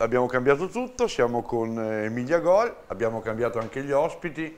Abbiamo cambiato tutto, siamo con eh, Emilia Gol, abbiamo cambiato anche gli ospiti,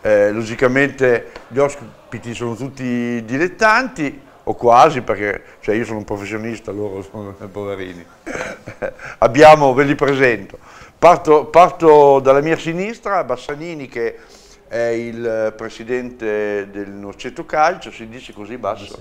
eh, logicamente gli ospiti sono tutti dilettanti, o quasi perché cioè io sono un professionista, loro sono poverini. abbiamo, ve li presento, parto, parto, dalla mia sinistra, Bassanini che è il presidente del Noceto Calcio, si dice così basso?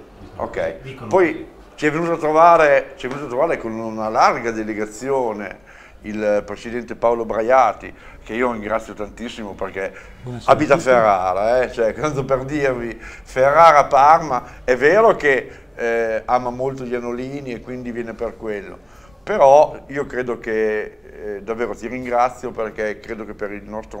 Ok, poi ci è venuto a trovare, ci è venuto a trovare con una larga delegazione il presidente Paolo Braiati, che io ringrazio tantissimo perché Buonasera. abita a Ferrara, eh? cioè, tanto per dirvi, Ferrara-Parma, è vero che eh, ama molto gli anolini e quindi viene per quello, però io credo che, eh, davvero ti ringrazio perché credo che per il nostro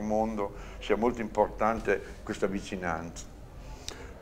mondo sia molto importante questa vicinanza.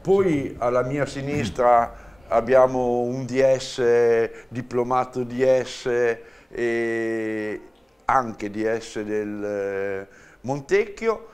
Poi alla mia sinistra abbiamo un DS, diplomato DS e anche DS del eh, Montecchio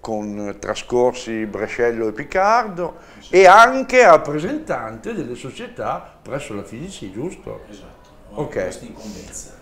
con trascorsi Brescello e Picardo e anche rappresentante delle società presso la FIDC, giusto? Esatto, ho okay. questa incombenza.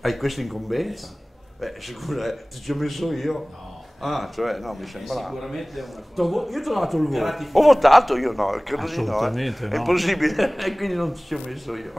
Hai questa incombenza? Beh, sicuro, eh, ti ci ho messo io? No. Ah, cioè, no, mi sembra. Sicuramente è una cosa. Io ho trovato il voto. Ho votato io, no, credo di no. Eh. È impossibile, e quindi non ci ho messo io.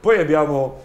Poi abbiamo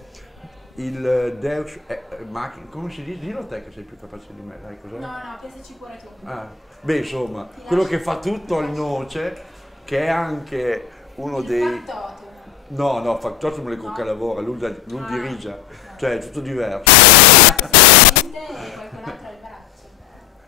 il Deus eh, Machin, come si dice? Dillo te che sei più capace di me, dai, cos'è? No, no, PSC pure tu. Ah, beh, insomma, quello che fa tutto al noce, che è anche uno il dei... Factotum. No, no, Factotum le con che lavora, lui, lui Ah. dirige, cioè è tutto diverso. Sicuramente e qualcun altro al braccio.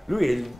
Lui è il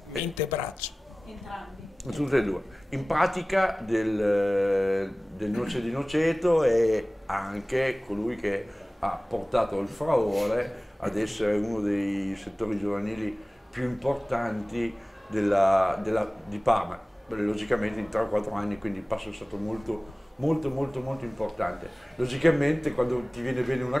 Mente e braccio. Entrambi. Tutte e due. In pratica del, del Noce di Noceto è anche colui che ha portato il Fraore ad essere uno dei settori giovanili più importanti della, della, di Parma. Logicamente in 3-4 anni, quindi il passo è stato molto, molto, molto, molto importante. Logicamente quando ti viene bene una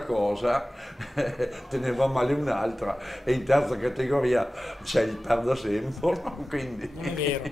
cosa, te ne va male un'altra e in terza categoria c'è il perda sempre, quindi... Non è vero.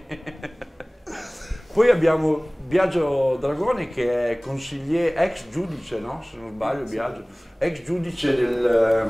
Poi abbiamo Biagio Dragoni che è consigliere, ex giudice, no? se non sbaglio Biagio, ex giudice del,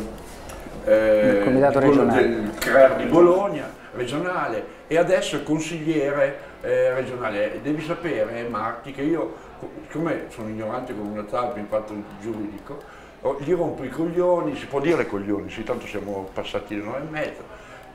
eh, Del comitato regionale. del CRER di Bologna, regionale, e adesso è consigliere eh, regionale. Devi sapere, Marti, che io, siccome sono ignorante come una talpa in fatto giuridico, oh, gli rompo i coglioni, si può dire coglioni, sì, tanto siamo passati le nove e mezza,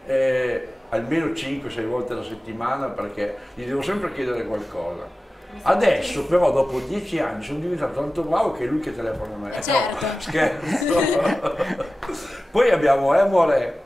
eh, almeno 5-6 volte alla settimana perché gli devo sempre chiedere qualcosa. Adesso però dopo 10 anni sono diventato tanto bravo che è lui che telefona a me. Eh, certo. No, scherzo. Poi abbiamo Emore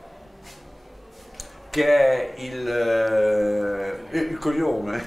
che è il, eh, il coglione.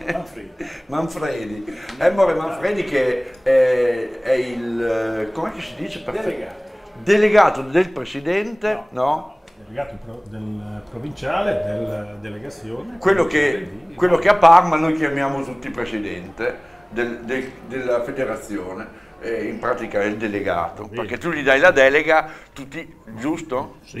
Manfredi. Manfredi. Emore Manfredi che è, è il, eh, come si dice? Perfetto. Delegato. Delegato del presidente, no? Delegato pro- del provinciale, della delegazione. Quello che, quello che a Parma noi chiamiamo tutti presidente del- del- della federazione, eh, in pratica è il delegato, perché tu gli dai la delega, tutti, giusto? Sì,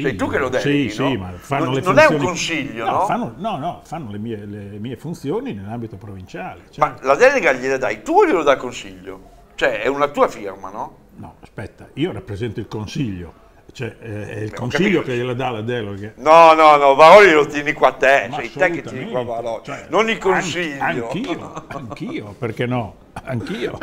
Sei tu che lo deleghi, sì, no? sì, ma fanno non, le non è un consiglio, no? no? Fanno, no, no, fanno le mie, le mie funzioni nell'ambito provinciale. Ma certo. la delega gliela dai tu o glielo dà il consiglio? Cioè è una tua firma, no? No, aspetta, io rappresento il consiglio, cioè eh, è il consiglio che gliela dà la delega. No, no, no, Varoli lo tieni qua a te, Ma sei te che tieni qua Varoli, cioè, non il an- consiglio. Anch'io, anch'io, perché no? Anch'io.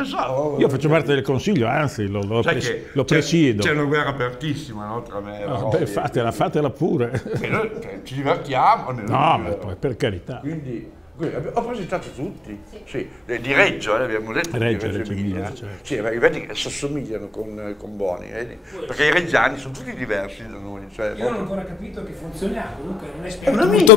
Esatto. Io faccio parte del consiglio, anzi lo, lo, pres- che lo c'è- presiedo. C'è una guerra apertissima no, tra me e No, Varoli. beh, fatela, fatela pure. Noi, cioè, ci divertiamo. No, ma poi per carità. Quindi, ho presentato tutti, sì. eh, di Reggio, eh, abbiamo detto Reggio, di Reggio Emilia, Emilia. certo. Sì, ma vedi che si assomigliano con, con Boni, vedi? perché i reggiani sono tutti diversi da noi. Cioè, Io non ho ancora capito che funzione ha, comunque non è è un spiegato amico, molto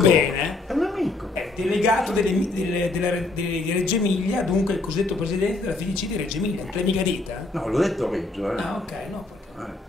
bene. è un amico. È delegato delle- delle- della- delle- di Reggio Emilia, dunque il cosiddetto presidente della FIDC di Reggio Emilia, non l'hai mica dita? No, l'ho detto Reggio, eh. Ah ok, no, perché... Eh.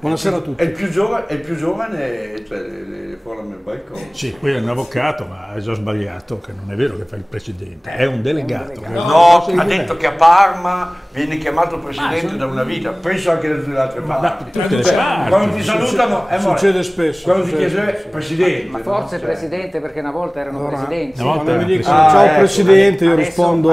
Buonasera a È tutti. il più giovane, è il più giovane cioè, le, le forum del balcone. Sì, qui è un avvocato, ma ha già sbagliato, che non è vero che fa il presidente, è un delegato. è una No, cosa ha detto che a Parma viene chiamato presidente da una vita, penso anche da tutte le altre Ma da parti. tutte le Cioè, parti. quando ti salutano, eh, amore, Succede spesso, Quando ti succede chiede spesso. presidente. Ma no? forse Cioè, presidente perché una volta erano Allora, presidenti. Una volta mi dicono Ah, ciao ecco. presidente, io Adesso- rispondo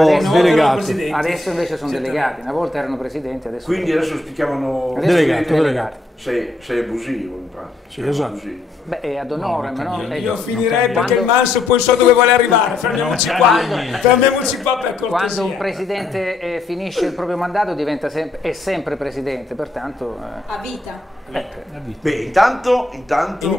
adesso- delegato. Adesso invece sono delegati, una volta erano presidenti, adesso Quindi adesso ti chiamano Delegato, delegato. Sei, sei abusivo in pratica. Sì, esatto. Abusivo. Beh, è ad onore, ma no? Io finirei cambia. perché il Manso poi so dove vuole arrivare. Fermiamoci qua. Fermiamoci qua per cortesia. Quando un presidente eh, finisce il proprio mandato diventa sempre, è sempre presidente, pertanto eh, A vita. vita. Beh, intanto, intanto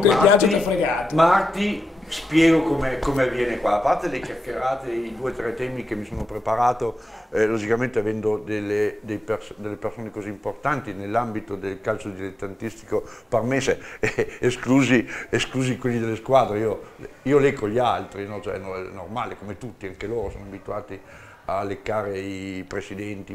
Marti. Marti, spiego come, come avviene qua. A parte le chiacchierate, i due o tre temi che mi sono preparato, eh, logicamente avendo delle, pers- delle persone così importanti nell'ambito del calcio dilettantistico parmese, eh, esclusi, esclusi quelli delle squadre, io, io lecco gli altri, no? Cioè, no, è normale, come tutti, anche loro sono abituati a leccare i presidenti, i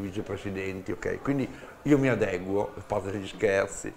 vicepresidenti, ok? Quindi io mi adeguo, a parte gli scherzi.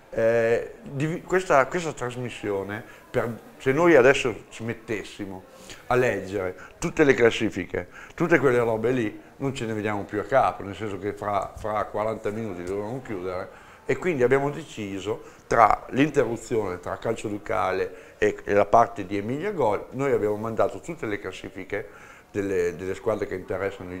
Eh, di- questa, questa trasmissione, per- se noi adesso ci mettessimo a leggere tutte le classifiche, tutte quelle robe lì, non ce ne vediamo più a capo, nel senso che fra, fra 40 minuti dovevamo chiudere e quindi abbiamo deciso tra l'interruzione tra calcio ducale e, e la parte di Emilia Gol, noi abbiamo mandato tutte le classifiche delle, delle squadre che interessano i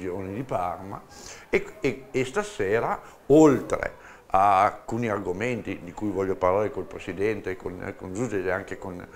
gironi di Parma e, e- e stasera, oltre alcuni argomenti di cui voglio parlare col Presidente, con, con Giuseppe e anche con,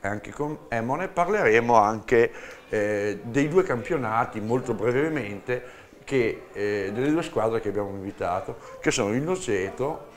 anche con Emone, parleremo anche eh, dei due campionati molto brevemente che, eh, delle due squadre che abbiamo invitato, che sono il Noceto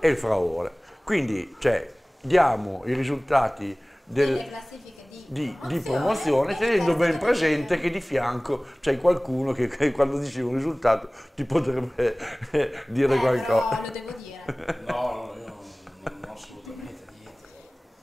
e il Fraore. Quindi cioè, diamo i risultati del, Delle classifiche di, di, promozione tenendo ben presente che di fianco c'è qualcuno che, che quando dici un risultato ti potrebbe eh, dire Eh, qualcosa. però lo devo dire. No, no, io non, non ho assolutamente niente.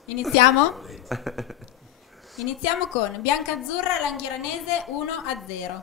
Iniziamo? Iniziamo con Biancazzurra Langhiranese 1 a 0.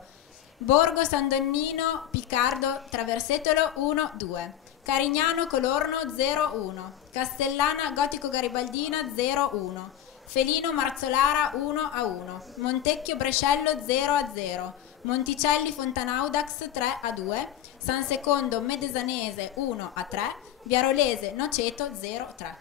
Borgo San Donnino Picardo Traversetolo 1 2. Carignano Colorno 0 1. Castellana Gotico Garibaldina 0 1. Felino Marzolara 1 a 1. Montecchio Brescello 0 a 0. Monticelli Fontanaudax 3 a 2. San Secondo Medesanese 1 a 3. Viarolese Noceto 0 a 3.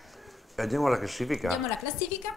Andiamo alla classifica, Vediamo la classifica.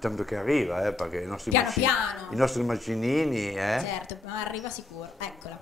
tanto che arriva, eh, perché i nostri, Piano macini- piano. i nostri macinini, eh, Certo, ma arriva sicuro. Eccola.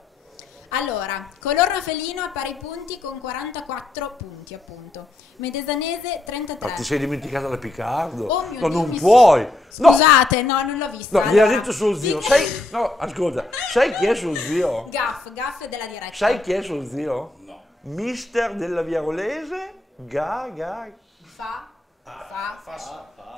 Allora, Colorno Felino a pari punti con 44 punti, appunto. Medesanese 33. ma ti sei dimenticata la Picardo? Oh mio no, Dio, non puoi! No, Scusate, no, non l'ho vista. no, allora. detto suo zio. Sì. Sai, no, ascolta, sai chi è suo zio? Gaff, gaff della diretta. Sai chi è suo zio? No. Mister della Viarolese? Ga, ga, Fa, fa,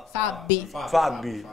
Fabbi. Fabbi.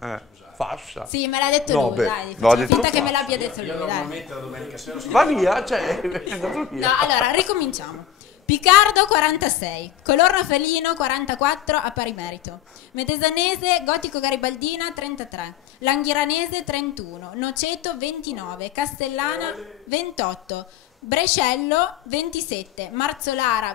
Eh, fascia. Sì, me l'ha detto No, lui, beh, dai. no, detto finta che me l'abbia detto Io lui, dai. normalmente la domenica sera sono Va via, cioè, è andato via. No, allora, ricominciamo. Picardo 46, Colorno Felino 44 a pari merito, Medesanese Gotico Garibaldina 33, Langhiranese 31, Noceto 29, Castellana 28, Brescello 27, Marzolara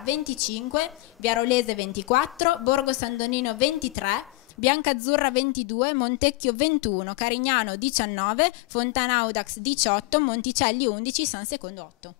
25, Viarolese 24, Borgo San Donino 23, Biancazzurra 22, Montecchio 21, Carignano 19, Fontanaudax 18, Monticelli 11, San Secondo 8.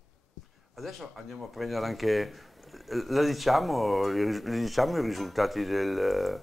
Adesso andiamo a prendere anche, la diciamo, diciamo i risultati del,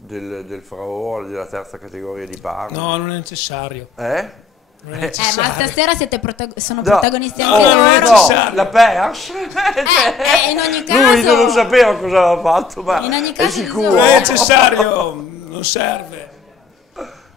del, del Fraor, della terza categoria di Parma. No, non è necessario. Eh? Non è Eh, ma stasera siete protag- sono No. protagonisti No, anche non è loro. necessario. la Pers? eh, in ogni Lui caso- non sapeva cosa aveva fatto, ma In ogni è caso sicuro. Non è necessario, non serve.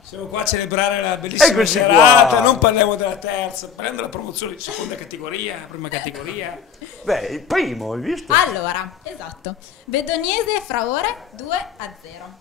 Siamo qua a celebrare la bellissima Eccoci serata, qua. non parliamo della terza, parliamo della promozione di seconda categoria, prima categoria. Beh, il primo, hai visto? Allora, esatto. Vedoniese e Fraore 2 a 0.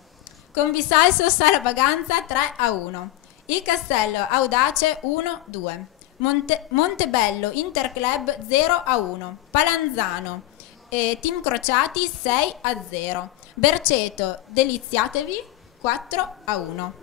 Conbisalso Sala Baganza 3 a 1. Il Castello Audace 1 2. Monte- Montebello Interclub 0 a 1. Palanzano e Team Crociati 6 a 0. Berceto Deliziatevi 4 a 1.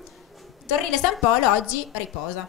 Torrile San Polo oggi riposa.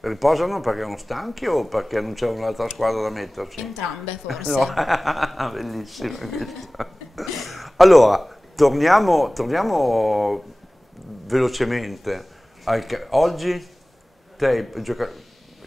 Riposano perché erano stanchi o perché non c'era un'altra squadra da metterci? Entrambe forse. No, bellissimo. Allora, torniamo, torniamo velocemente. oggi te hai giocato...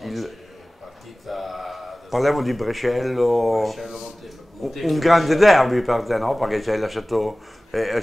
il- Partita parliamo di Brescello, Montefiore. Un, un grande derby per te, no? Perché ci hai lasciato eh,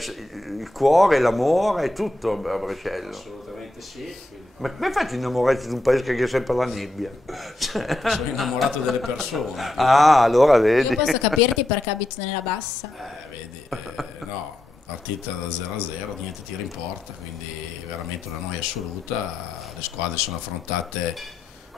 il cuore, l'amore e tutto a Brescello. Assolutamente sì, quindi Ma come fai a innamorarti di un paese che è sempre la nebbia? sono innamorato delle persone. Ah, allora Io vedi. posso capirti perché abito nella bassa. Eh, vedi, eh, no, partita da 0 a 0, niente tiro in porta, quindi veramente una noia assoluta. Le squadre sono affrontate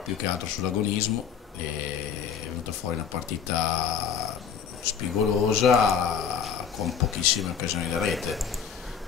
più che altro sull'agonismo è venuta fuori una partita spigolosa con pochissime occasioni da rete.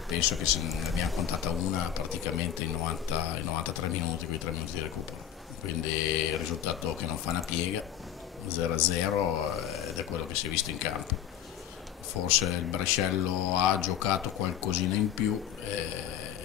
Penso che se ne abbiamo contata una praticamente in, 90, in 93 minuti, quei 3 minuti di recupero. Quindi il risultato che non fa una piega, 0 a 0 ed è quello che si è visto in campo forse il Brescello ha giocato qualcosina in più e,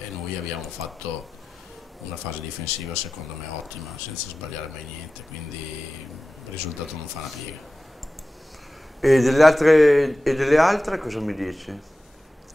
e noi abbiamo fatto una fase difensiva secondo me ottima, senza sbagliare mai niente, quindi il risultato non fa una piega. E delle altre, e delle altre cosa mi dici?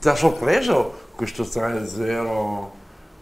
Ti ha sorpreso questo 3-0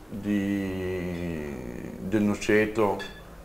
di, del Noceto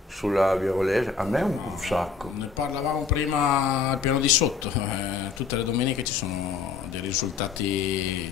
sulla Virolese? A me un, un sacco. Ne parlavamo prima al piano di sotto, eh, tutte le domeniche ci sono dei risultati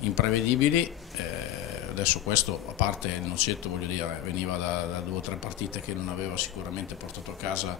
imprevedibili, eh, adesso questo a parte il Noceto voglio dire veniva da, da due o tre partite che non aveva sicuramente portato a casa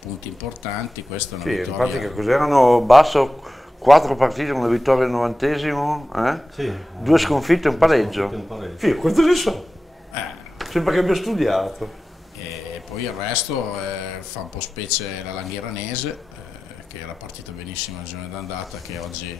punti importanti, questa è una Sì, in vittoria pratica cos'erano? Basso, quattro partite, una vittoria al novantesimo, eh? Sì, due sconfitte e un pareggio. un pareggio. Fio, quanto ne so? Eh, Sembra che abbia studiato. E poi il resto eh, fa un po' specie la Langhiranese, eh, che era partita benissimo nel giorno d'andata, che oggi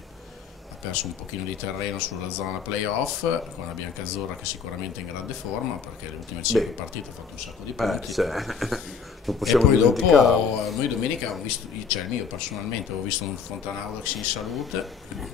perso un pochino di terreno sulla zona playoff, con la Biancazzurra che sicuramente è in grande forma, perché le ultime 5 Beh. partite ha fatto un sacco di Eh, punti. sì. Non E possiamo poi dimenticarlo. dopo, noi domenica, ho visto, cioè io personalmente ho visto un Fontanaudax in salute,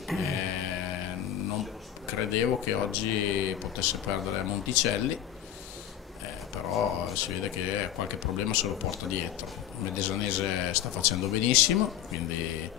eh, non credevo che oggi potesse perdere a Monticelli, eh, però si vede che qualche problema se lo porta dietro. Il Medesanese sta facendo benissimo, quindi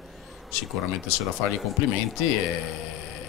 sicuramente c'è da fargli i complimenti e,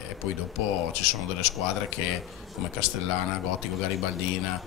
e poi dopo ci sono delle squadre che, come Castellana, Gotico, Garibaldina,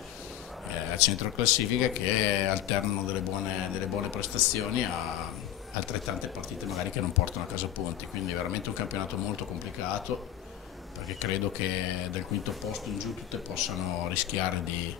eh, centro classifica che alternano delle buone, delle buone prestazioni a altrettante partite magari che non portano a casa punti, quindi veramente un campionato molto complicato perché credo che dal quinto posto in giù tutte possano rischiare di,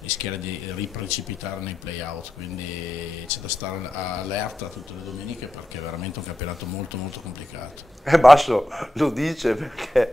rischiare di riprecipitare nei play-out, quindi c'è da stare allerta tutte le domeniche perché è veramente un campionato molto molto complicato. E Basso lo dice perché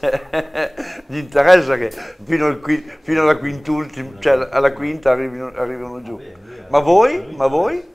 cioè, gli interessa che fino, al qui- fino alla quintultima, cioè alla quinta arrivino, arrivino giù. Ma voi? Ma voi?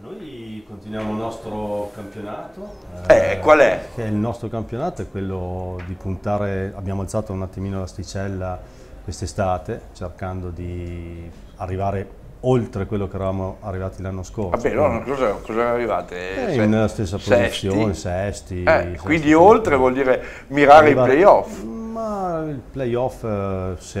Noi continuiamo il nostro campionato. Eh, qual è? Il nostro campionato è quello di puntare, abbiamo alzato un attimino l'asticella quest'estate, cercando di arrivare oltre quello che eravamo arrivati l'anno scorso. Vabbè, no, cosa, cosa arrivate? Eh, Se- nella stessa sesti? posizione, sesti. Eh, sesti, quindi sesti. oltre vuol dire mirare i Arriva- playoff. Ma il playoff eh, se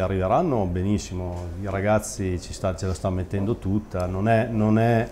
arriveranno benissimo, i ragazzi ci sta- ce la stanno mettendo tutta, non è, non è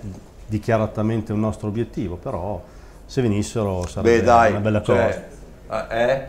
dichiaratamente un nostro obiettivo, però se venissero sarebbe Beh dai, una bella cosa. cioè, eh,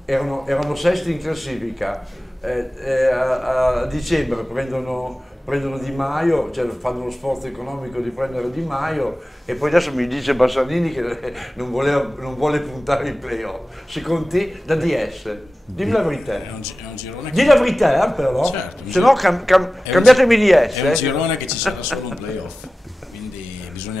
erano, erano sesti in classifica, eh, eh, a, a dicembre prendono, prendono Di Maio, cioè fanno lo sforzo economico di prendere Di Maio e poi adesso mi dice Bassanini che non, voleva- non vuole puntare i playoff. Secondo te da DS? Dimmi la È verità. un, è un girone Di che, la verità eh, però, Certo, se no cam- cam- cambiatemi gi- DS. È un eh. girone che ci sarà solo un playoff, quindi bisogna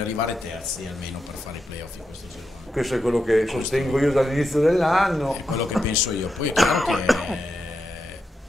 arrivare terzi almeno per fare i playoff in questo girone. Questo è quello che sostengo io dall'inizio dell'anno. È quello che penso io. Poi è chiaro che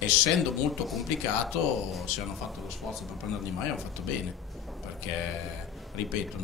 essendo molto complicato, se hanno fatto lo sforzo per prendere Di Maio hanno fatto bene, perché ripeto,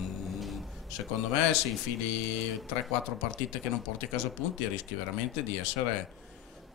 secondo me se infili 3-4 partite che non porti a casa punti rischi veramente di essere,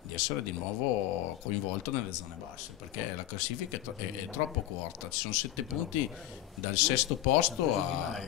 di essere di nuovo coinvolto nelle zone basse, perché la classifica è, è- troppo corta, ci sono 7 punti dal sesto posto a,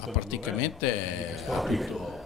a praticamente tutto,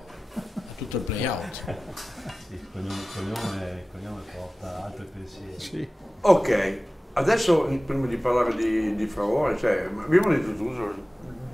tutto il play-out. Sì, il cognome, il cognome- il cognome porta altri pensieri. Ok, Adesso, prima di parlare di, di favore, cioè, abbiamo detto tutto,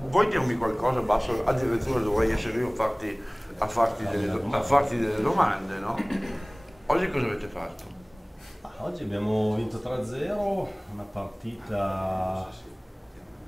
vuoi dirmi qualcosa, Basso? Addirittura dovrei essere io a farti, a farti, delle, a farti delle domande, no? Oggi cosa avete fatto? Ah, Oggi abbiamo vinto 3-0, una partita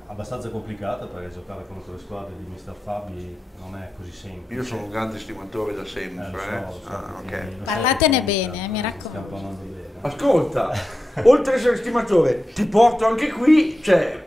abbastanza complicata perché giocare contro le squadre di Mister Fabi non è così semplice. Io sono un grande stimatore da Eh, sempre, lo so, eh? so, Ah, quindi ok. lo so Parlatene bene, eh, mi raccomando. Stiamo parlando bene. Ascolta, oltre ad essere stimatore, ti porto anche qui, cioè,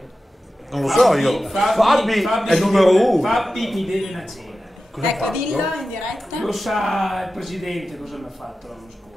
non lo so io, Fabi, è numero uno. Fabi mi deve una cena. Cosa Ecco, dillo in diretta. Lo sa il presidente cosa mi ha fatto l'anno scorso.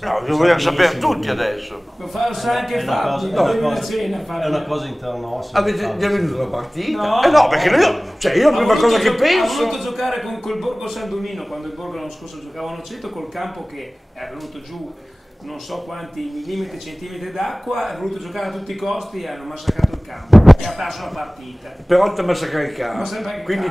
No, lo vogliamo sapere tutti adesso. Lo, fa, lo sa anche È una Fabi, cosa, mi è una cena. è Fabi. una cosa interna nostra. Avete già venuto la partita? No. eh no, perché io, cioè io la prima cosa che gio- Ha voluto penso... giocare con col Borgo San Domino quando il Borgo l'anno scorso giocava a Noceto col campo che è venuto giù non so quanti millimetri, centimetri d'acqua, ha voluto giocare a tutti i costi e hanno massacrato il campo e ha perso la partita. Però ti ha massacrato il campo, il quindi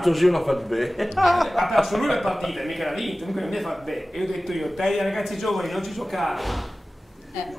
così l'ha fatto bene. ha perso lui la partita, mica l'ha vinta, comunque non mi ha fatto bene. E io ho detto io, te i ragazzi giovani non ci giocare.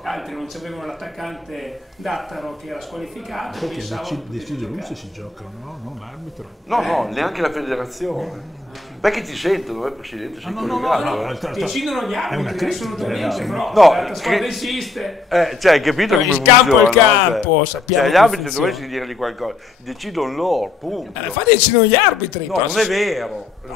Altri non avevano l'attaccante Dattaro che era squalificato. Perché decide lui se si giocano, no? Non l'arbitro. No, no, neanche la federazione. Perché ti sentono, eh, Presidente, sei Ah, no, no, no, no, eh? tra- Decidono gli arbitri, assolutamente, eh, però No, l'altra squadra cri- esiste. Eh, cioè, hai capito come Il campo è il no? campo, Cioè, sappiamo Cioè, gli arbitri dovresti dirgli qualcosa, decidono loro, punto. Eh, infatti decidono gli arbitri. No, non è vero, lo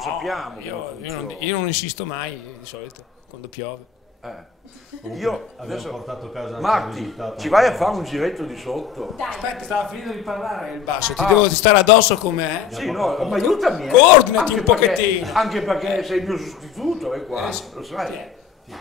sappiamo. Io, come io non, funziona. io non insisto mai di solito quando piove. Eh. Io Abbiamo adesso... portato a casa Marti, ci vai a fare un giretto di sotto? Aspetta, stava finendo di parlare il basso, ti Ah. devo stare addosso con me? Sì, no, ma aiutami. eh. Coordinati Anche un perché- pochettino. Anche perché sei il mio sostituto, è qua, Eh, sì. lo sai. È? Sì,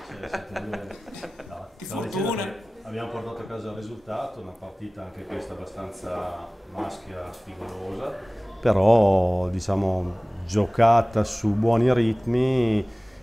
no, Di fortuna. Abbiamo portato a casa il risultato, una partita anche questa abbastanza maschia, spigolosa, però diciamo giocata su buoni ritmi,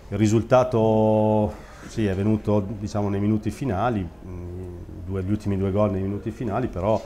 il risultato sì, è venuto diciamo, nei minuti finali, mh, due- gli ultimi due gol nei minuti finali, però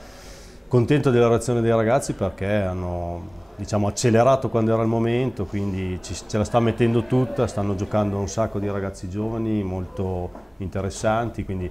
contento della reazione dei ragazzi perché hanno diciamo, accelerato quando era il momento, quindi ci- ce la sta mettendo tutta, stanno giocando un sacco di ragazzi giovani molto interessanti, quindi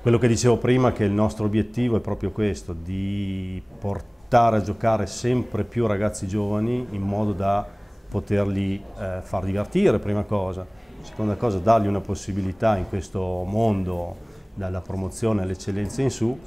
quello che dicevo prima che il nostro obiettivo è proprio questo, di portare a giocare sempre più ragazzi giovani in modo da poterli eh, far divertire, prima cosa. Seconda cosa, dargli una possibilità in questo mondo dalla promozione all'eccellenza in su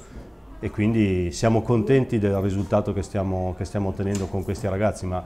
e quindi siamo contenti del risultato che stiamo, che stiamo ottenendo con questi ragazzi, ma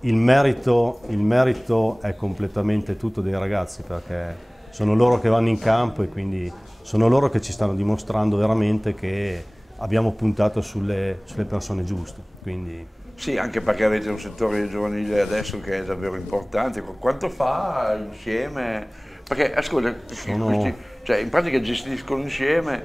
il merito, il merito è completamente tutto dei ragazzi perché sono loro che vanno in campo e quindi sono loro che ci stanno dimostrando veramente che abbiamo puntato sulle, sulle persone giuste. Quindi, Sì, anche perché avete un settore giovanile adesso che è davvero importante. Qu- Quanto fa insieme? Perché ascolta, Sono- questi- cioè, in pratica gestiscono insieme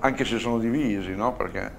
anche se sono divisi, no? Perché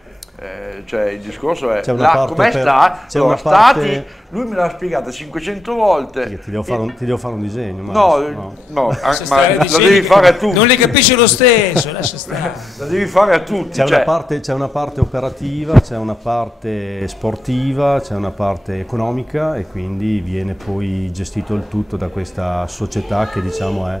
eh, cioè, il discorso è C'è una là parte com'è per- sta? una parte- stati, lui me l'ha spiegata 500 volte. ti, devo fare un, ti devo fare un disegno. No, Max, no, ah, Se ma dicendo devi fare a tutti. Non li capisce lo stesso, lascia stare. La devi fare a tutti. C'è, cioè, una parte, c'è una parte operativa, c'è una parte sportiva, c'è una parte economica e quindi viene poi gestito il tutto da questa società che diciamo è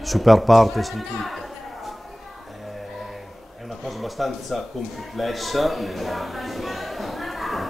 super partes di tutto. Eh, È una cosa abbastanza complessa in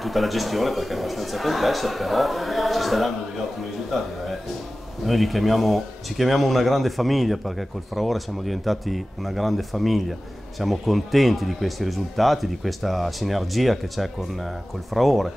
tutta la gestione perché è abbastanza complessa, però ci sta dando degli ottimi risultati. eh. Noi li chiamiamo, ci chiamiamo una grande famiglia perché col Fraore siamo diventati una grande famiglia. Siamo contenti di questi risultati, di questa sinergia che c'è con, eh, col Fraore.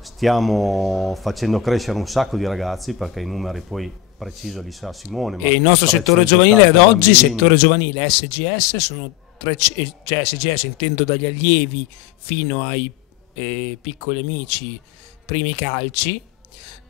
Stiamo facendo crescere un sacco di ragazzi perché i numeri poi preciso li sa Simone. E il nostro settore 380 giovanile ad oggi, bambini. settore giovanile SGS, sono tre, c- cioè SGS intendo dagli allievi fino ai eh, piccoli amici, primi calci,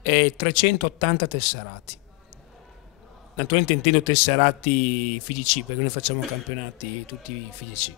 e 380 tesserati. Naturalmente intendo tesserati FIGC, perché noi facciamo campionati tutti FIGC.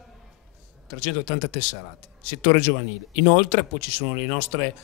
380 tesserati, settore giovanile. Inoltre poi ci sono le nostre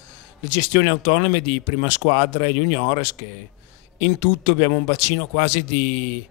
le gestioni autonome di prima squadra e juniores che in tutto abbiamo un bacino quasi di,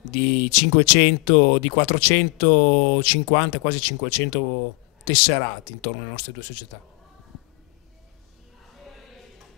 di 500, di 450, quasi 500 tesserati intorno alle nostre due società.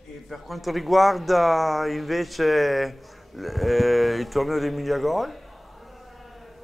E per quanto riguarda invece eh, il torneo di Emilia Gol,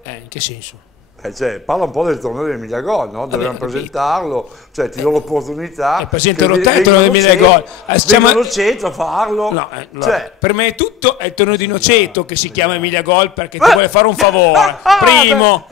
Eh, in che senso? Eh, cioè, parla un po' del torneo dell'Emilia Gol, no? Dobbiamo Vabbè, presentarlo, cioè ti do l'opportunità. Eh, Presidente che Rotetto, vengono dell'Emilia cento- Gol. Eh, stiamo- vengono cento a farlo. No, eh, no. Cioè, per me è tutto è il torneo di Noceto che si chiama Emilia Gol perché ti vuole fare un favore. Primo,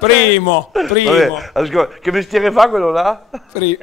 primo, primo. vabbè, ascolta, che mestiere fa quello là? pri-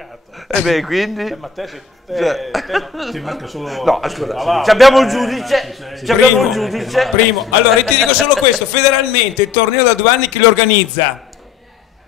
E beh, quindi... Ma te, Cioè- te- te no- ti manca solo... No, ascolta, abbiamo un giudice, ci abbiamo un giudice. Primo, allora ti dico solo questo: federalmente il torneo da due anni chi lo organizza?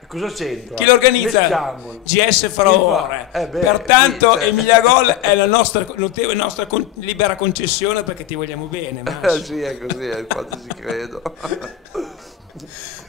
Cosa c'entra? Chi lo organizza? GS Faraone. Eh beh, Pertanto sì, cioè. Emilia Gol è la nostra, notevole nostra con- libera concessione perché ti vogliamo bene. Eh, sì, è così, eh, infatti ci credo.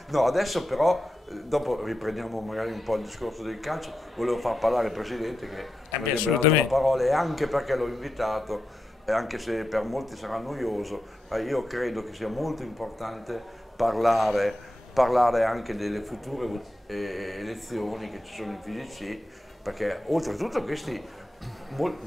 No, adesso però, eh, dopo riprendiamo magari un po' il discorso del calcio, volevo far parlare il Presidente che Eh beh, mi ha dato la assolutamente. parola e anche perché l'ho invitato, e anche se per molti sarà noioso, ma io credo che sia molto importante parlare, parlare anche delle future eh, elezioni che ci sono in FIGC, perché oltretutto questi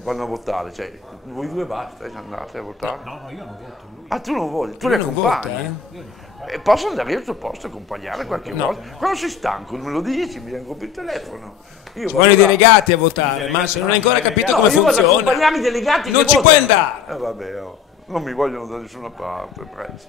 vanno a votare, cioè voi due basta, eh, andate a votare. No, no, io non voto. Lui. Ah, tu non vuoi, tu li accompagni? vota, E posso andare io al tuo posto a accompagnare qualche No. volta? Quando sei stanco me lo dici, mi rompo il telefono. Io Ci vogliono i delegati a votare, ma se non hai ancora capito No, come io vado a funziona, accompagnare i delegati non che ci votano. puoi andare. Eh vabbè, oh, non mi vogliono da nessuna parte, prezzo.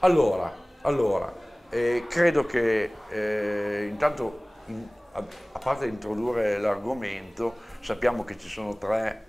Allora, allora eh, credo che eh, intanto, in- a, a parte introdurre l'argomento, sappiamo che ci sono tre,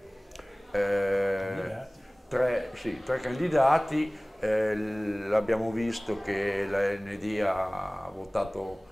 eh, tre, sì, tre candidati, eh, l- abbiamo visto che la ND ha votato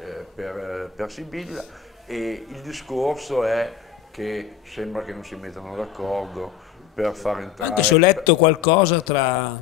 eh, per, per Sibilla e il discorso è che sembra che non si mettano d'accordo per far entrare... Anche se ho letto qualcosa tra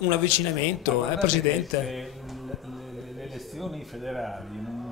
un avvicinamento, eh, Presidente. Le, le- le elezioni federali non,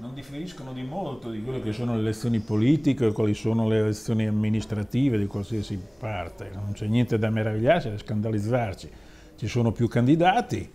non differiscono di molto di quelle che sono le elezioni politiche, quali sono le elezioni amministrative di qualsiasi parte. Non c'è niente da meravigliarsi, da scandalizzarci. Ci sono più candidati,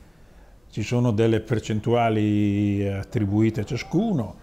ci sono delle percentuali attribuite a ciascuno,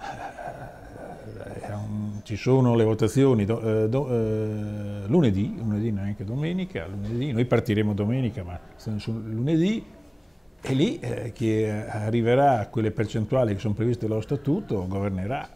eh, un- ci sono le votazioni do- eh, do- eh, lunedì, lunedì neanche domenica, lunedì, noi partiremo domenica ma lunedì e lì eh, chi arriverà a quelle percentuali che sono previste dallo statuto governerà.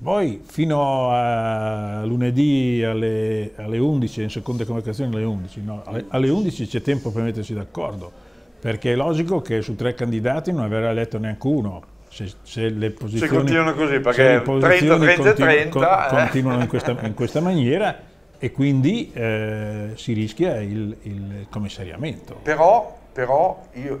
Poi fino a lunedì alle, alle 11, in seconda convocazione alle 11, no, alle, alle 11 c'è tempo per mettersi d'accordo, perché è logico che su tre candidati non verrà eletto neanche uno. Se, se le posizioni, continuano così, se perché le posizioni 30, 30, 30, eh. continuano in questa, in questa maniera e quindi eh, si rischia il, il commissariamento. Però, però io,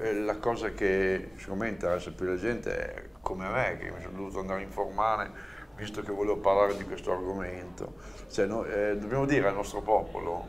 eh, la cosa che secondo me interessa più la gente è come me, che mi sono dovuto andare a informare, visto che volevo parlare di questo argomento. Cioè, no, eh, dobbiamo dire al nostro popolo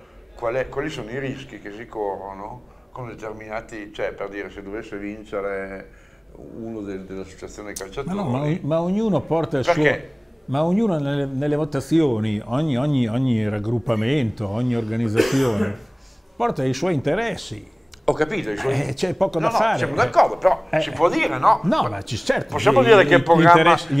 qual è- quali sono i rischi che si corrono con determinati, cioè per dire se dovesse vincere uno del- dell'associazione Ma, calciatori. no, ma, ma ognuno porta il Perché? suo... Ma ognuno nelle, nelle votazioni, ogni, ogni- ogni raggruppamento, ogni organizzazione porta i suoi interessi. Ho capito, Eh, c'è poco No, da no, fare. Siamo d'accordo, però Eh, si può dire, no? No, ma ci, certo. Possiamo gli- dire che il programma... interessi, gli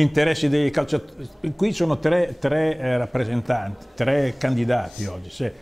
interessi dei calciatori. Qui sono tre, tre, eh, rappresentanti, tre candidati oggi. Se-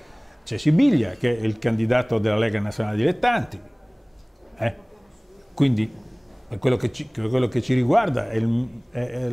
C'è Sibiglia, che è il candidato della Lega Nazionale Dilettanti. eh. Quindi per quello che ci, quello che ci riguarda è, il- è-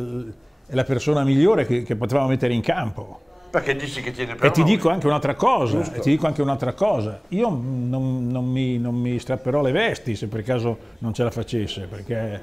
è la persona migliore che, che potevamo mettere in campo. Perché dici che tiene per E ti dico anche un'altra cosa, Giusto. e ti dico anche un'altra cosa. Io non, non mi, non mi strapperò le vesti se per caso non ce la facesse, perché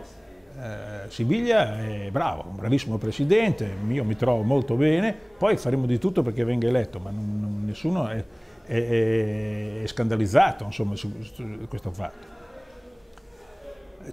eh, Sibiglia è bravo, un bravissimo presidente, io mi trovo molto bene, poi faremo di tutto perché venga eletto, ma non- non- nessuno è, è- è scandalizzato insomma, su, su questo fatto.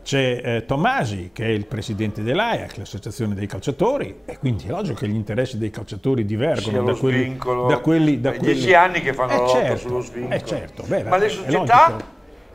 C'è eh, Tomasi che è il presidente dell'AIAC, l'associazione dei calciatori, e quindi è logico che gli interessi dei calciatori divergono da quelli, svincolo, da quelli, da quelli- dieci anni che fanno Eh, la certo, sullo svincolo. eh, certo, beh, Ma le società,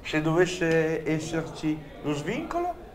se dovesse esserci lo svincolo,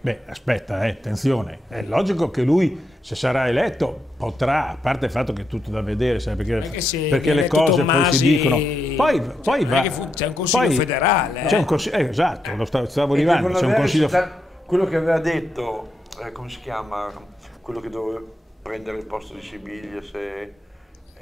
Beh, aspetta, eh, attenzione, è logico che lui, se sarà eletto, potrà, a parte il fatto che è tutto da vedere, sai, perché, perché le cose poi Tommasi, si dicono, poi, poi non è va... c'è un consiglio poi- federale, eh. C'è un consiglio, eh, esatto, lo stavo, stavo arrivando, c'è un consiglio... società- quello che aveva detto, eh, come si chiama, quello che doveva prendere il posto di Sibiglia, se, eh,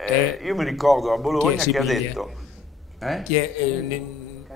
Eh, io mi ricordo a Bologna che ha detto... Eh? Chi è,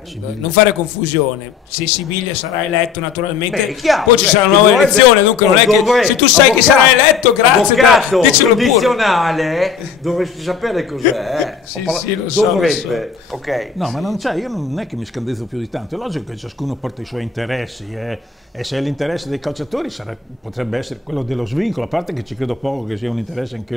eh, ne- Non fare confusione, se Sibiglia sarà eletto naturalmente, Beh, chiaro, poi ci cioè, sarà che una nuova dovrebbe- elezione, dunque non è che dovrebbe- se tu sai che avvocato- sarà eletto, grazie, avvocato dai, dicelo pure. condizionale, dovresti sapere cos'è. eh. Sì, parla- sì, lo so, lo Dovrebbe, ok. No, ma non c'è, io non è che mi scandalizzo più di tanto, è logico che ciascuno porta i suoi interessi eh, e se è l'interesse dei calciatori sarà- potrebbe essere quello dello svincolo, a parte che ci credo poco che sia un interesse anche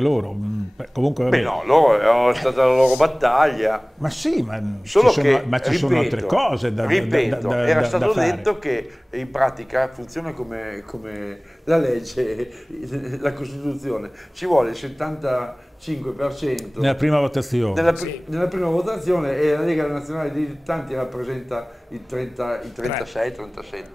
loro. Mm, comunque, vabbè. Beh no, loro è stata la loro battaglia. Ma sì, ma Solo ci sono, che, ma ci sono ripeto, altre cose da, ripeto, da- da- era da- stato da fare. detto che in pratica funziona come, come la legge, la Costituzione. Ci vuole il 75% Nella prima votazione. nella, pri- nella prima votazione e la Lega Nazionale dei Dilettanti rappresenta il, 30, il 36, 37.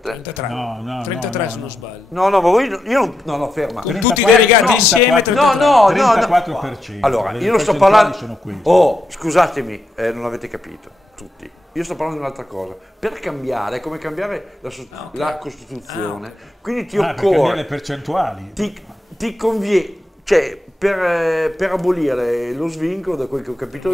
33, No, no, 33 no, se no, non no. sbaglio. No, no, ma voi, io non, no, no, ferma. Con tutti i 34, delegati no, insieme, 34, No, 33. no, no, no. 34%. Allora, io non sto parlando. Oh, scusatemi, eh, non avete capito, tutti. Io sto parlando di un'altra cosa. Per cambiare, è come cambiare la, so- la Costituzione. Quindi ti Ah, per cambiare occorre, le percentuali. ti, ti conviene, cioè per, eh, per abolire lo svincolo, da quel che ho capito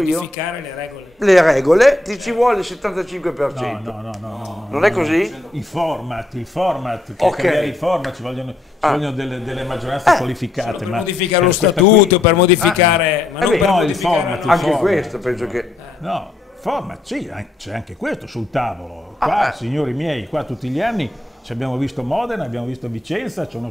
io, Modificare le regole. le regole, ti ci vuole il 75%. No, no, no, no, no, Non è così? I format, il format, per Ok. cambiare i format ci vogliono, ci Ah. vogliono delle, delle maggioranze Eh, qualificate. Per ma modificare lo statuto, qui- per modificare... ma Eh non beh, per no, il modificare... format, il Anche format. questo penso che... No, format, sì, c'è anche questo sul tavolo. Ah, Qua, eh. signori miei, qua tutti gli anni ci abbiamo visto Modena, abbiamo visto Vicenza, ci sono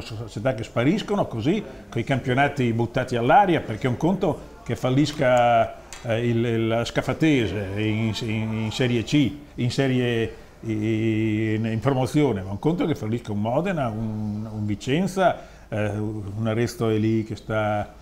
società che spariscono così, con i campionati buttati all'aria, perché è un conto che fallisca eh, il, il Scafatese in, in- in Serie C, in Serie in, in promozione, ma un conto che fallisca un Modena, un, un Vicenza, eh, un Arresto è lì che sta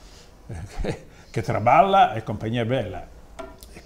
che, che traballa e compagnia bella.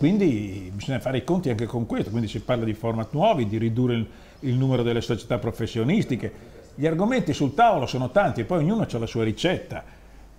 Quindi bisogna fare i conti anche con questo, quindi si parla di format nuovi, di ridurre il, il numero delle società professionistiche. Gli argomenti sul tavolo sono tanti e poi ognuno ha la sua ricetta.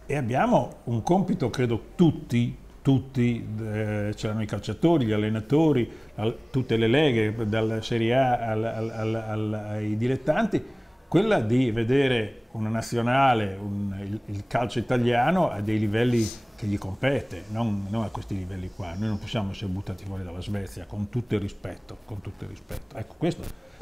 E abbiamo un compito, credo tutti, tutti, eh, c'erano i calciatori, gli allenatori, al- tutte le leghe, dalla Serie A al- al- ai dilettanti, quella di vedere una nazionale, un- il, il calcio italiano a dei livelli che gli compete, non, non a questi livelli qua. Noi non possiamo essere buttati fuori dalla Svezia, con tutto il rispetto, con tutto il rispetto. Ecco, questo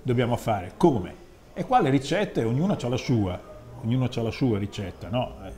dobbiamo fare. Come? E qua le ricette, ognuno ha la sua, ognuno ha la sua ricetta, no? Eh,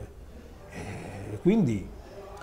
eh, quindi,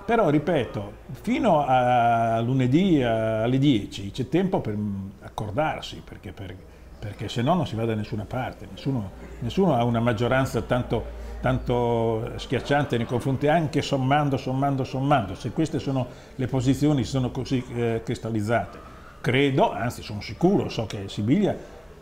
però ripeto, fino a lunedì alle 10 c'è tempo per accordarsi, perché, per- perché se no non si va da nessuna parte, nessuno, nessuno ha una maggioranza tanto, tanto schiacciante nei confronti, anche sommando, sommando, sommando, se queste sono le posizioni sono così eh, cristallizzate. Credo, anzi sono sicuro, so che Sibiglia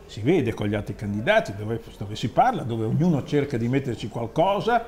si vede con gli altri candidati dove, dove si parla, dove ognuno cerca di metterci qualcosa,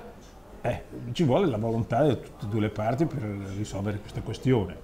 eh, ci vuole la volontà di tutte e due le parti per risolvere questa questione.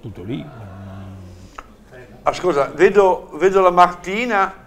Tutto lì. Ah, scusa, vedo, vedo la Martina.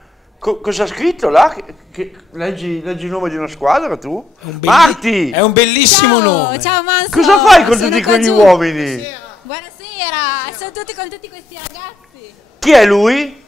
Co- cosa ha scritto là? Che- che- leggi, leggi il nome di una squadra tu? È un belli- Marti! È un bellissimo ciao, nome. ciao Manso. Cosa fai con sono tutti quegli giù. uomini? Buonasera, sono tutti con tutti questi ragazzi. Chi è lui?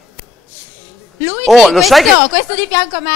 Lui Oh, lo questo, sai che- questo di fianco a me?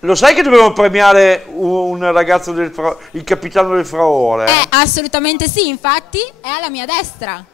Lo sai che dobbiamo premiare un ragazzo del Fra- il capitano del Fraore? Eh, assolutamente sì, infatti è alla mia destra.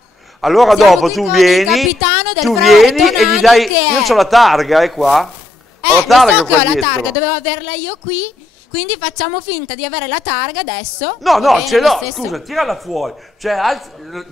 Allora siamo dopo tu vieni, tu vieni e gli dai... Io ho la targa, è qua. Ho Eh, la lo targa so che qua ho la dietro. targa, dovevo averla io qui, quindi facciamo finta di avere la targa adesso. No, no, bene ce l'ho, scusa, tirala fuori. Cioè,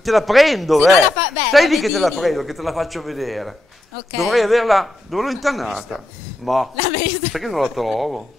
te la prendo, eh. la beh, Stai la lì che te la prendo, che te la faccio vedere. Ok. Dovrei averla... Dove l'ho intannata? Ma... Perché non la trovo?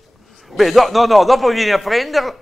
Beh, do- no, no, dopo vieni a prenderla.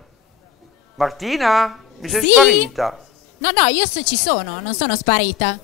Martina? Mi sei Sì? sparita. No, no, io se ci sono, non sono sparita.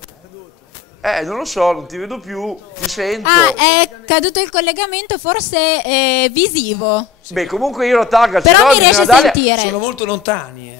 Eh, non lo so, non ti vedo più, ti sento. Ah, è caduto il collegamento forse eh, visivo. Beh, comunque io la targa ce Però l'ho, mi riesce a sentire. Sono molto lontani.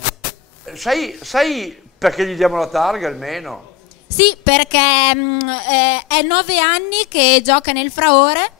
eh. Sai, sai perché gli diamo la targa almeno? Sì, perché mm, eh, è nove anni che gioca nel Fraore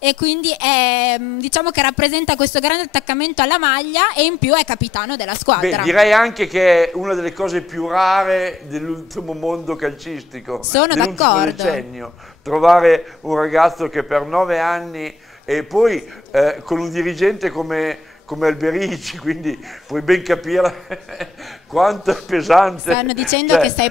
e quindi è, mm, diciamo che rappresenta questo grande attaccamento alla maglia e in più è capitano della squadra. Beh, direi anche che è una delle cose più rare dell'ultimo mondo calcistico. Sono d'accordo. decennio. Trovare un ragazzo che per nove anni e poi eh, con un dirigente come, come Alberici, quindi puoi ben capire quanto è pesante. Stanno dicendo Cioè, che sei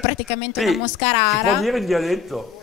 praticamente sì, una mosca Si può dire in dialetto?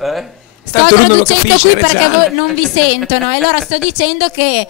Eh? Sto Tanto lui non lo traducendo capisce, qui perché voi non vi sentono e allora sto dicendo che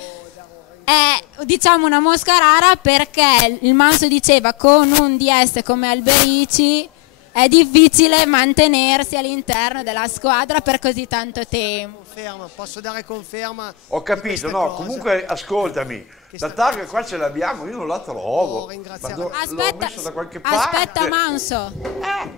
è diciamo una mosca rara perché il Manso diceva con un DS come Alberici è difficile mantenersi all'interno della squadra per così tanto tempo. Conferma, posso dare conferma? Ho capito, no, cose? comunque ascoltami, la targa qua ce l'abbiamo, io non la trovo. Oh, do- l'ho Aspetta, messo da qualche parte. aspetta Manso,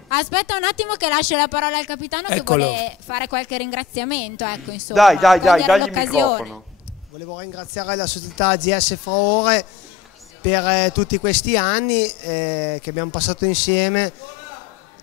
aspetta un attimo che lascio la parola al capitano Eccolo. che vuole fare qualche ringraziamento, ecco insomma. Dai, dai, dai, dagli il l'occasione. microfono. Volevo ringraziare la società GS Fraore per eh, tutti questi anni eh, che abbiamo passato insieme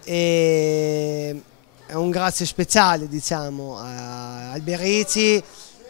e è un grazie speciale diciamo a Alberici,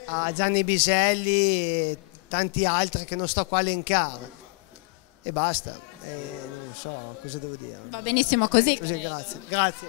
a Gianni Biselli e tanti altri che non sto qua a elencare e basta, E non so cosa devo dire. Va benissimo così. Così, grazie, grazie.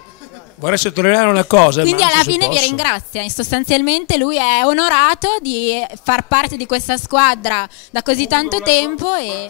Vorrei sottolineare una cosa. Quindi alla fine vi ringrazia, sostanzialmente lui è onorato di far parte di questa squadra da così tanto tempo e,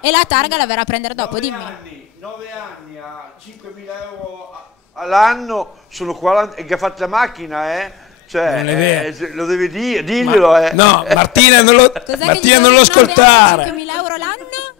e la targa la verrà a prendere dopo, dimmi. anni, 9 anni a 5.000 euro all'anno, sono 40, e che ha fatto la macchina, eh? Cioè, Non è vero. eh, lo devi dire, diglielo, eh. No, Martina non lo, Martina non lo dai 9 anni, ascoltare. 5.000 euro l'anno?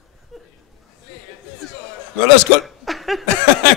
Non lo ascoltare.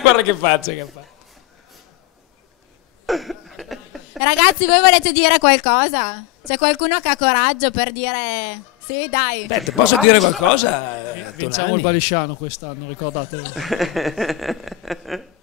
Guarda che faccia che fa. Ragazzi, voi volete dire qualcosa? C'è qualcuno che ha coraggio per dire sì, dai. Aspetta, posso dire qualcosa? Vinciamo Tonani? il Balisciano quest'anno, ricordatevi.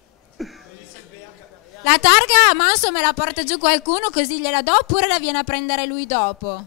La targa a Manso me la porta giù qualcuno così gliela do oppure la viene a prendere lui dopo?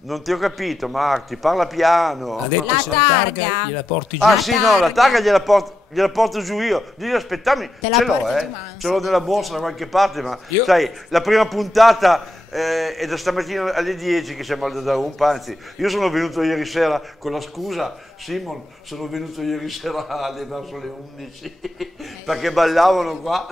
Non ti ho capito, Marti, parla piano. Ha detto La se la targa targa. gliela porti giù. Ah La sì, no, la targa. targa gliela porto, gliela porto giù io. Digli aspettami, Te ce l'ho, eh. Ce l'ho nella borsa da qualche parte, ma Io- sai, la prima puntata eh, è da stamattina alle 10 che siamo al da Umpa, anzi, io sono venuto ieri sera con la scusa, Simon, sono venuto ieri sera alle verso le 11 perché ballavano qua,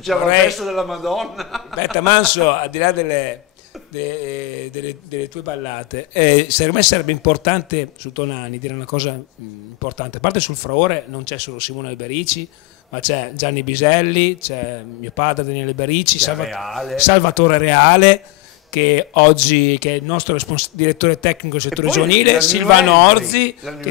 c'era la Vorrei- festa della Madonna. Aspetta, Manso, al di là delle, de- delle- delle tue ballate, eh, secondo me sarebbe importante su Tonani dire una cosa mm, importante. A parte sul Fraore non c'è solo Simone Alberici, ma c'è Gianni Biselli, c'è mio padre Daniele Alberici, Salva- Reale. Salvatore Reale, che oggi che è il nostro direttore tecnico del settore giovanile, Silvano Orzi, che è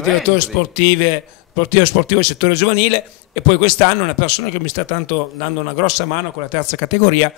direttore sportive, sportivo, sportivo del settore giovanile, e poi quest'anno una persona che mi sta tanto dando una grossa mano con la terza categoria,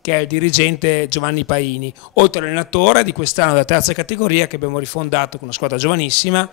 che è il dirigente Giovanni Paini, oltre all'allenatore di quest'anno della terza categoria che abbiamo rifondato con una squadra giovanissima,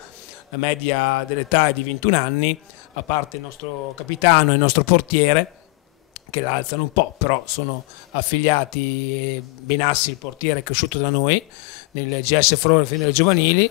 la media dell'età è di 21 anni, a parte il nostro capitano e il nostro portiere, che la alzano un po', però sono affiliati, eh, Benassi, il portiere, è cresciuto da noi, nel GS Frore delle Giovanili.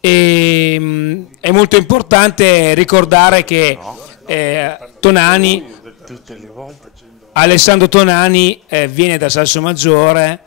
E, mh, è molto importante ricordare che eh, Tonani. Alessandro Tonani eh, viene da Salsomaggiore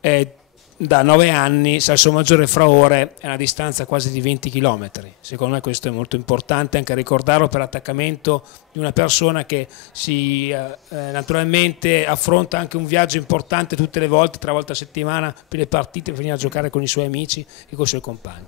eh, da nove anni, Salsomaggiore Fraore è una distanza quasi di 20 km. Secondo me questo è molto importante anche ricordarlo per attaccamento di una persona che si eh, eh, naturalmente affronta anche un viaggio importante tutte le volte, tre volte a settimana per le partite, per venire a giocare con i suoi amici e con i suoi compagni.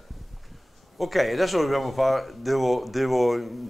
Ok, adesso dobbiamo far, devo, devo mm,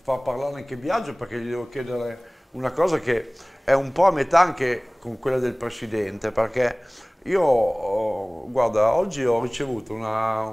far parlare anche Biagio perché gli devo chiedere una cosa che è un po' a metà anche con quella del Presidente, perché io, ho- guarda, oggi ho ricevuto una,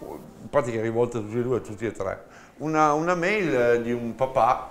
in pratica rivolta a tutti e due, a tutti e tre, una, una mail di un papà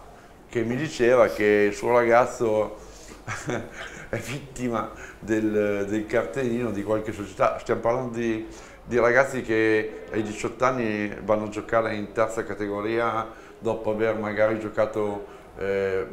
che mi diceva che il suo ragazzo è vittima del, del cartellino di qualche società. Stiamo parlando di, di ragazzi che ai 18 anni vanno a giocare in terza categoria dopo aver magari giocato eh,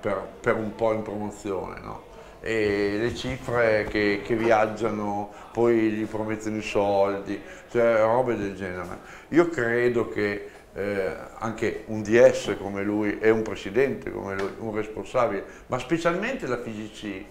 per, per un po' in promozione. no? E le cifre che, che viaggiano, poi gli promettono i soldi, cioè robe del genere. Io credo che eh, anche un DS come lui e un presidente come lui, un responsabile, ma specialmente la FIGC,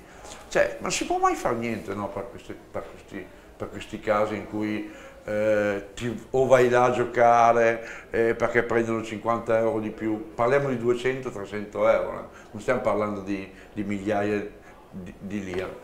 cioè non si può mai fare niente no, per, questi, per, questi, per questi casi in cui eh, ti- o vai là a giocare eh, perché prendono 50 euro di più, parliamo di 200-300 euro, non stiamo parlando di, di migliaia di, di lire.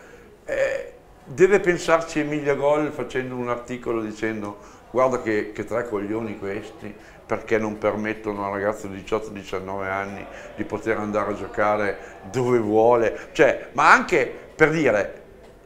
Eh, deve pensarci Emilia Gol facendo un articolo dicendo guarda che, che tre coglioni questi, perché non permettono a un ragazzo di 18-19 anni di poter andare a giocare dove vuole, cioè, ma anche per dire,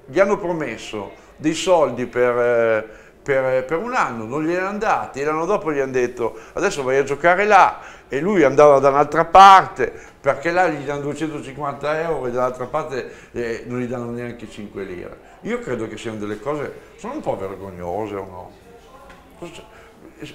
gli hanno promesso dei soldi per, eh, per, per un anno, non gli erano dati, e l'anno dopo gli hanno detto adesso vai a giocare là e lui andava da un'altra parte perché là gli danno 250 euro e dall'altra parte eh, non gli danno neanche 5 lire. Io credo che siano delle cose, sono un po' vergognose o no?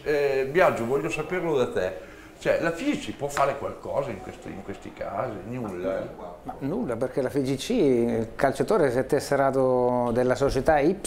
Eh, Biagio, voglio saperlo da te. Cioè, la FIGC può fare qualcosa in questi, in questi casi? Nulla. Eh? Ma nulla, perché la FIGC, il calciatore se è tesserato della società Y,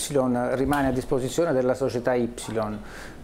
rimane a disposizione della società Y.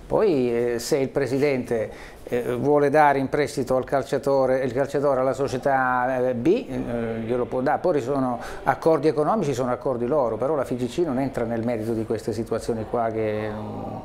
Poi eh, se il presidente eh, vuole dare in prestito al calciatore, il calciatore alla società eh, B, eh, glielo può dare. Poi sono accordi economici, sono accordi loro, però la FIGC non entra nel merito di queste situazioni qua che mm,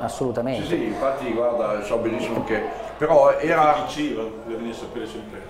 assolutamente. Sì, sì, infatti guarda, so benissimo che però era FIGC lo viene a sapere sempre.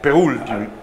per ultimi.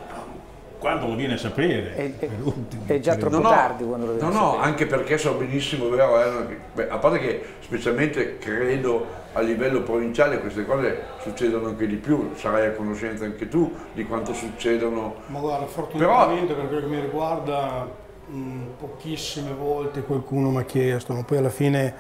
Quando lo viene a sapere? È, è- per ultimo. è già troppo No, no, tardi quando lo no, devi no, sapere. anche perché so benissimo, vero, eh, beh, a parte che specialmente credo a livello provinciale queste cose succedono anche di più, sarai a conoscenza anche tu di quanto succedono. Ma guarda, fortunatamente per quello che mi riguarda, mh, pochissime volte qualcuno mi ha chiesto, ma poi alla fine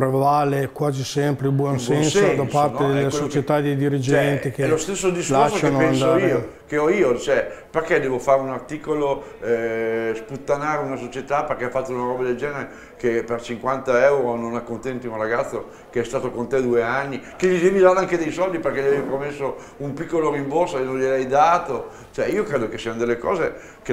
prevale quasi sempre il buon, Il buon senso, da parte no? Delle società che- dei dirigenti cioè, che è lo stesso discorso che lasciano penso andare. io, che ho io, cioè perché devo fare un articolo, eh, sputtanare una società perché ha fatto una roba del genere che per 50 euro non accontenti un ragazzo che è stato con te due anni, che gli devi dare anche dei soldi perché gli avevi promesso un piccolo rimborso e non gliel'hai dato, cioè io credo che siano delle cose che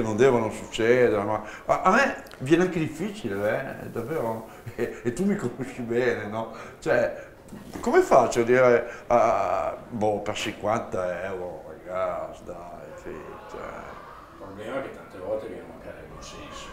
non devono succedere, ma a, me viene anche difficile, eh, davvero, e, e tu mi conosci bene, no? Cioè, come faccio a dire, ah, boh, per 50 euro, dai, sì, cioè. Il problema è che tante volte viene a mancare il buon senso.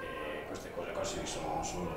E queste cose qua si risolvono solo,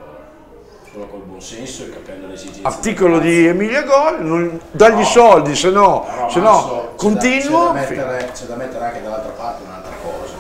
solo col buon senso e capendo le esigenze. Articolo di Emilia Gol, non, dagli soldi, se no, se no c'è da- continuo. C'è da, da mettere anche dall'altra parte un'altra cosa,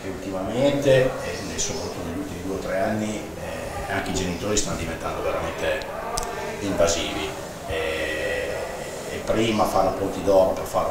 che ultimamente, e soprattutto negli ultimi due o tre anni, eh, anche i genitori stanno diventando veramente invasivi. Prima fanno punti d'oro per fare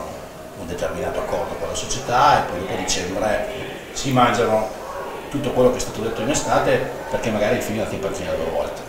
un, determinato accordo con la società e poi dopo dicembre si mangiano tutto quello che è stato detto in estate perché magari il figlio è andato in panchina due volte.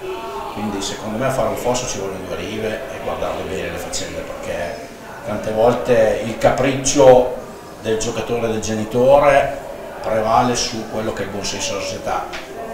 Quindi secondo me a fare un fosso ci vogliono due rive e guardarle bene le faccende perché tante volte il capriccio del giocatore e del genitore prevale su quello che è il buon senso della società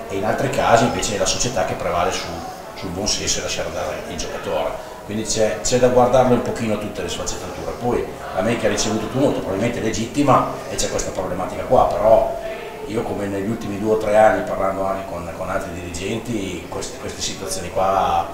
e in altri casi invece è la società che prevale su- sul buon senso e lasciare andare il giocatore. Quindi c'è, da guardarlo un pochino tutte le sfaccettature. Poi a me che ha ricevuto tu molto probabilmente legittima e c'è questa problematica qua, però io come negli ultimi due o tre anni parlando anche con, con altri dirigenti, queste, queste situazioni qua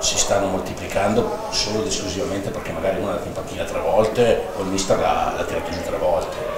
si stanno moltiplicando solo ed esclusivamente perché magari uno è andato in panchina tre volte o il mister l'ha, l'ha tirato giù tre volte.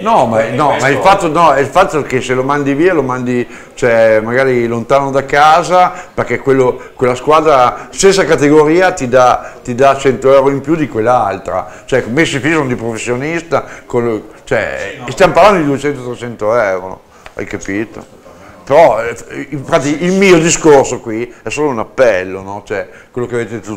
No, ma, no, ma il, fatto, no, è il fatto che se lo mandi via lo mandi cioè, magari lontano da casa perché quello- quella squadra, stessa categoria, ti dà, ti dà 100 euro in più di quell'altra. Cioè, messi fisi un di professionista, con- cioè, e stiamo parlando di 200-300 euro, hai capito? Però, eh, infatti, il mio discorso qui è solo un appello, no? Cioè, quello che avete detto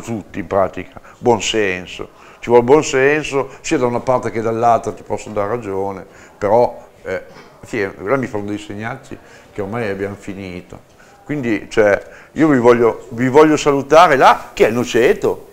tutti in pratica, buon senso. Ci vuole buon senso, sia da una parte che dall'altra ti posso dare ragione, però eh, sì, ora mi fanno dei segnalci che ormai abbiamo finito. Quindi cioè, io vi voglio, vi voglio salutare là, che è il Noceto.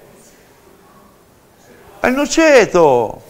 È il Noceto!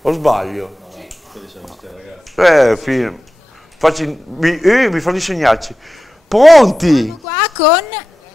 O sbaglio? Eh, film. Facci, mi, eh, mi fanno i segnalci. Pronti? Siamo qua con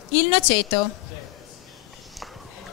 il noceto.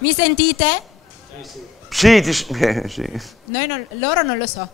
Mi sentite? Sì, ti, eh, sì. Noi non- loro non lo so.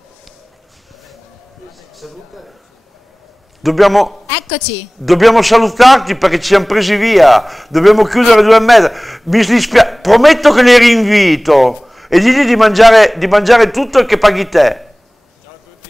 Dobbiamo, Eccoci. Dobbiamo salutarti perché ci siamo presi via, dobbiamo chiudere due e mezza. Mi dispia- prometto che li rinvito e digli di mangiare, di mangiare tutto e che paghi te.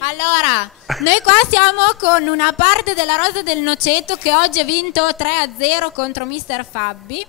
Allora, noi qua siamo con una parte della rosa del noceto che oggi ha vinto 3-0 contro Mr. Fabbi.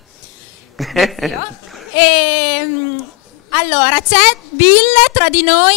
E, mm, allora, c'è Bill tra di noi.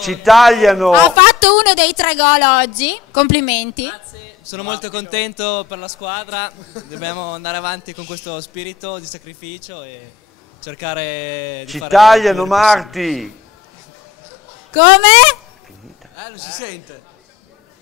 Ci tagliano. Ha fatto uno dei tre gol oggi. Complimenti. sono molto contento per la squadra, dobbiamo andare avanti con questo spirito di sacrificio e cercare di Ci fare... tagliano Marti! Come? Eh, non si sente.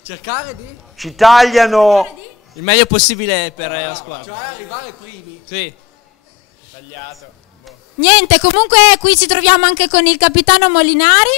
Cercare di... Ci tagliano! Il meglio possibile per la squadra. Cioè arrivare primi. Sì. Tagliato. Niente, comunque qui ci troviamo anche con il capitano Molinari.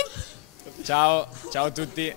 Ciao, ciao a tutti.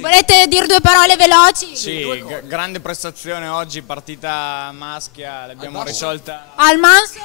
Volete dire due parole veloci? Sì, g- grande prestazione oggi, partita maschia, l'abbiamo risolta. Al Manso?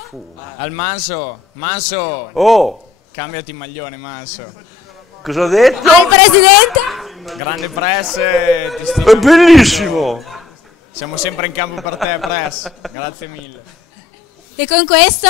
Al Manso, Manso. Oh! Cambiati il maglione, Manso. Cosa ha detto? Al presidente? Grande press. e ti stimo È bellissimo! Siamo sempre in campo per te, press. Grazie mille. E con questo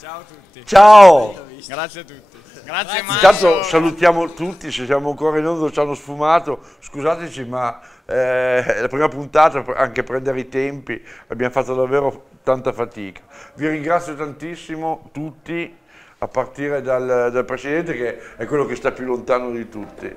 Ciao a tutti. Ciao! Grazie a tutti. Grazie, Manso. Intanto salutiamo tutti, se siamo ancora in onda ci hanno sfumato, scusateci ma eh, la prima puntata, anche prendere i tempi, abbiamo fatto davvero tanta fatica. Vi ringrazio tantissimo tutti, a partire dal, dal Presidente che è quello che sta più lontano di tutti.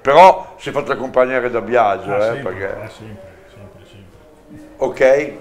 Però si è fatto accompagnare da Biagio, Ah, eh, sempre, perché... ah, sempre, sempre, sempre. Ok?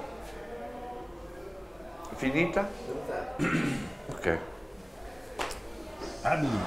Finita? Ok. Abili.